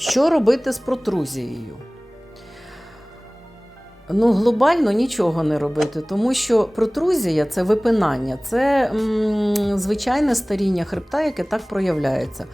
Що робити з протрузією? Ну, глобально нічого не робити, тому що протрузія це випинання, це м, звичайне старіння хребта, яке так проявляється.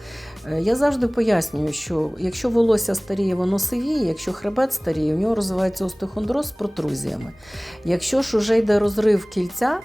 Е, Я завжди пояснюю, що якщо волосся старіє, воно сивіє, якщо хребет старіє, у нього розвивається остеохондроз з протрузіями. Якщо ж уже йде розрив кільця,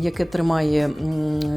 яке тримає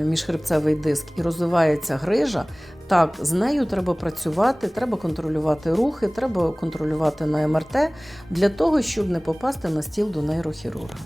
міжхребцевий диск, і розвивається грижа, так, з нею треба працювати, треба контролювати рухи, треба контролювати на МРТ для того, щоб не попасти на стіл до нейрохірурга.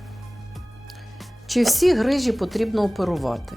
Чи всі грижі потрібно оперувати?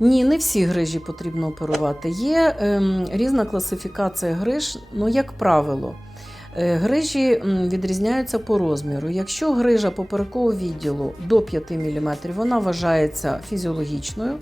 Ні, не всі грижі потрібно оперувати. Є ем, різна класифікація гриж, ну, як правило. Е, Грижі відрізняються по розміру. Якщо грижа поперекового відділу до 5 мм, вона вважається фізіологічною.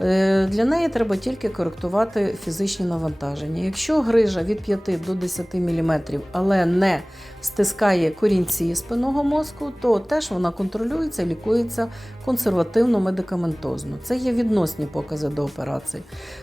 Е, Для неї треба тільки коректувати фізичні навантаження. Якщо грижа від 5 до 10 мм, але не стискає корінці спинного мозку, то теж вона контролюється, лікується консервативно медикаментозно. Це є відносні покази до операцій.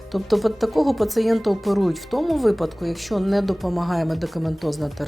Тобто такого пацієнта оперують в тому випадку, якщо не допомагає медикаментозна терапія,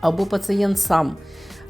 або пацієнт сам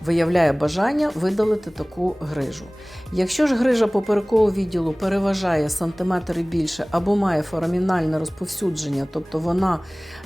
виявляє бажання видалити таку грижу. Якщо ж грижа поперекового відділу переважає сантиметр і більше, або має форамінальне розповсюдження, тобто вона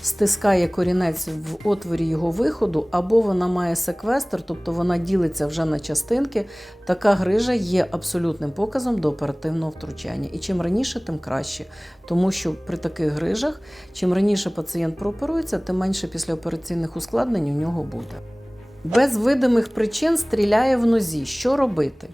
стискає корінець в отворі його виходу, або вона має секвестр, тобто вона ділиться вже на частинки, така грижа є абсолютним показом до оперативного втручання. І чим раніше, тим краще. Тому що при таких грижах, чим раніше пацієнт прооперується, тим менше післяопераційних ускладнень у нього буде. Без видимих причин стріляє в нозі. Що робити?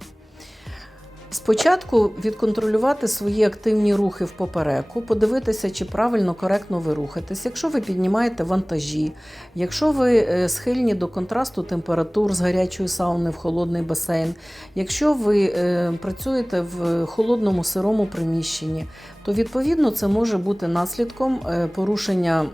Спочатку відконтролювати свої активні рухи в попереку, подивитися, чи правильно, коректно ви рухаєтесь. Якщо ви піднімаєте вантажі, якщо ви е, схильні до контрасту температур з гарячої сауни в холодний басейн, якщо ви е, працюєте в холодному сирому приміщенні, то відповідно це може бути наслідком е, порушення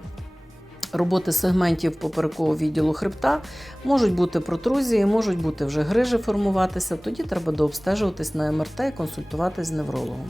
роботи сегментів поперекового відділу хребта, можуть бути протрузії, можуть бути вже грижі формуватися. Тоді треба дообстежуватись на МРТ і консультуватись з неврологом.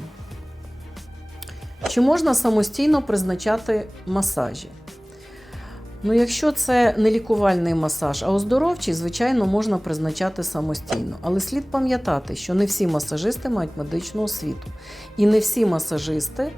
Чи можна самостійно призначати масажі? Ну, якщо це не лікувальний масаж, а оздоровчий, звичайно, можна призначати самостійно. Але слід пам'ятати, що не всі масажисти мають медичну освіту. І не всі масажисти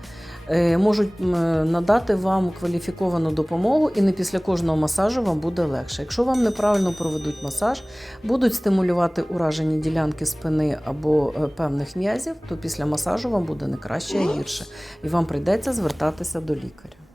можуть надати вам кваліфіковану допомогу, і не після кожного масажу вам буде легше. Якщо вам неправильно проведуть масаж, будуть стимулювати уражені ділянки спини або е, певних м'язів, то після масажу вам буде не краще, а гірше. І вам прийдеться звертатися до лікаря.